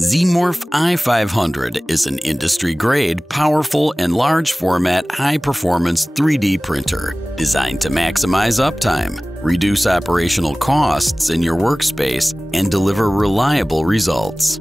ZMorph i500 is an industry-grade, powerful, and large-format high-performance 3D printer designed to maximize uptime, reduce operational costs in your workspace, and deliver reliable results.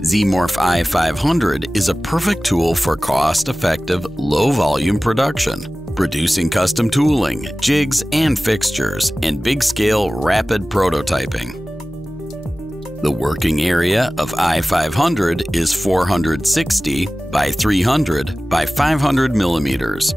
ZMorph i500 is a perfect tool for cost-effective, low-volume production, producing custom tooling, jigs and fixtures, and big-scale rapid prototyping. The working area of i500 is 460 by 300 by 500 millimeters.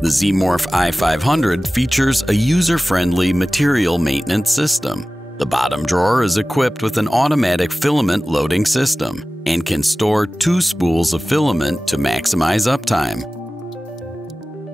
The ZMorph i500 features a user-friendly material maintenance system. The bottom drawer is equipped with an automatic filament loading system and can store two spools of filament to maximize uptime.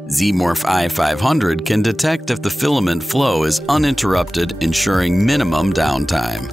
ZMorph i500 can detect if the filament flow is uninterrupted ensuring minimum downtime.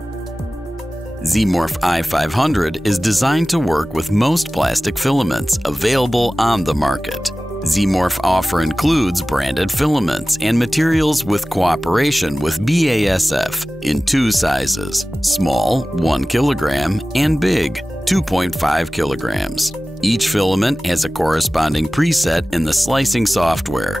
ZMorph i500 is designed to work with most plastic filaments available on the market. ZMorph offer includes branded filaments and materials with cooperation with BASF in two sizes, small 1 kg and big 2.5 kilograms. Each filament has a corresponding preset in the slicing software.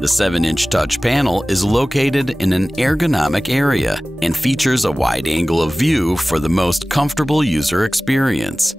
The 7-inch touch panel is located in an ergonomic area and features a wide angle of view for the most comfortable user experience.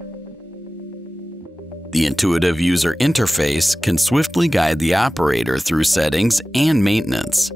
The intuitive user interface can swiftly guide the operator through settings and maintenance.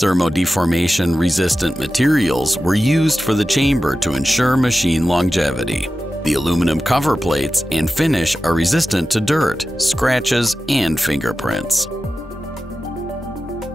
Thermodeformation resistant materials were used for the chamber to ensure machine longevity. The aluminum cover plates and finish are resistant to dirt, scratches, and fingerprints.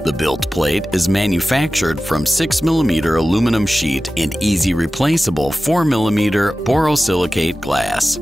The built plate is manufactured from 6mm aluminum sheet and easy replaceable 4mm borosilicate glass.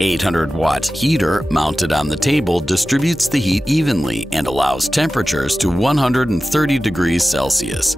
800 watt heater mounted on the table distributes the heat evenly and allows temperatures to 130 degrees Celsius.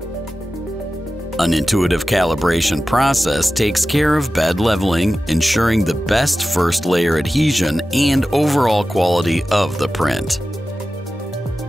An intuitive calibration process takes care of bed leveling, ensuring the best first layer adhesion and overall quality of the print.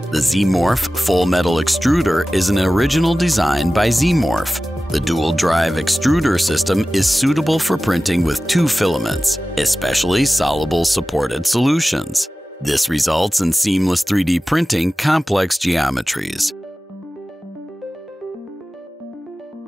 The ZMorph Full Metal Extruder is an original design by ZMorph the dual drive extruder system is suitable for printing with two filaments, especially soluble supported solutions. This results in seamless 3D printing complex geometries.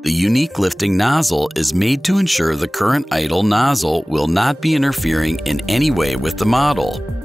The unique lifting nozzle is made to ensure the current idle nozzle will not be interfering in any way with the model.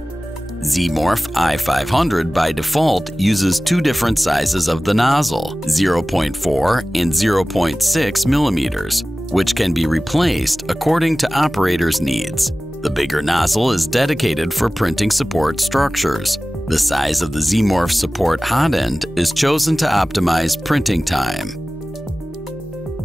ZMorph i500 by default uses two different sizes of the nozzle, 0.4 and 0.6 millimeters, which can be replaced according to operator's needs. The bigger nozzle is dedicated for printing support structures. The size of the ZMorph support hot end is chosen to optimize printing time.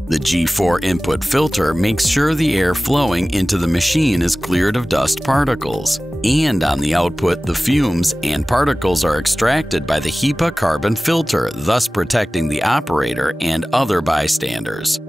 The G4 input filter makes sure the air flowing into the machine is cleared of dust particles and on the output the fumes and particles are extracted by the HEPA carbon filter, thus protecting the operator and other bystanders.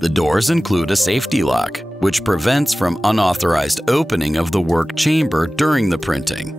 The doors include a safety lock, which prevents from unauthorized opening of the work chamber during the printing.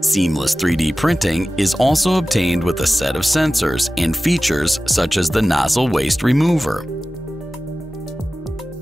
Seamless 3D printing is also obtained with a set of sensors and features such as the nozzle waste remover,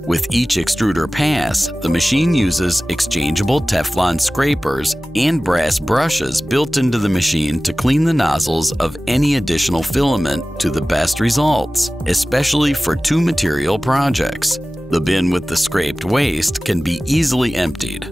with each extruder pass, the machine uses exchangeable Teflon scrapers and brass brushes built into the machine to clean the nozzles of any additional filament to the best results, especially for two material projects. The bin with the scraped waste can be easily emptied.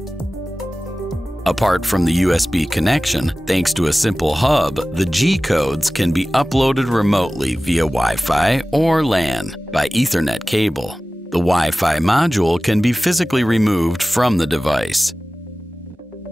Apart from the USB connection, thanks to a simple hub, the G-codes can be uploaded remotely via Wi-Fi or LAN by Ethernet cable. The Wi-Fi module can be physically removed from the device.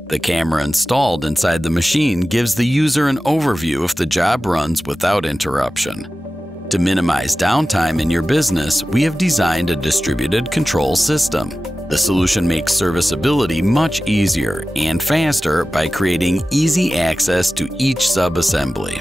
The camera installed inside the machine gives the user an overview if the job runs without interruption. To minimize downtime in your business, we have designed a distributed control system. The solution makes serviceability much easier and faster by creating easy access to each sub-assembly.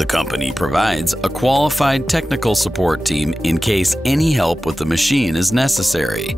The company provides a qualified technical support team in case any help with the machine is necessary.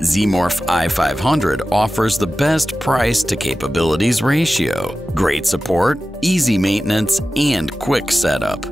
Zmorph i500 offers the best price to capabilities ratio, great support, easy maintenance, and quick setup.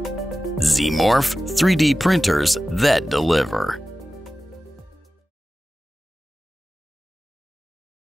Zmorph 3D printers that deliver.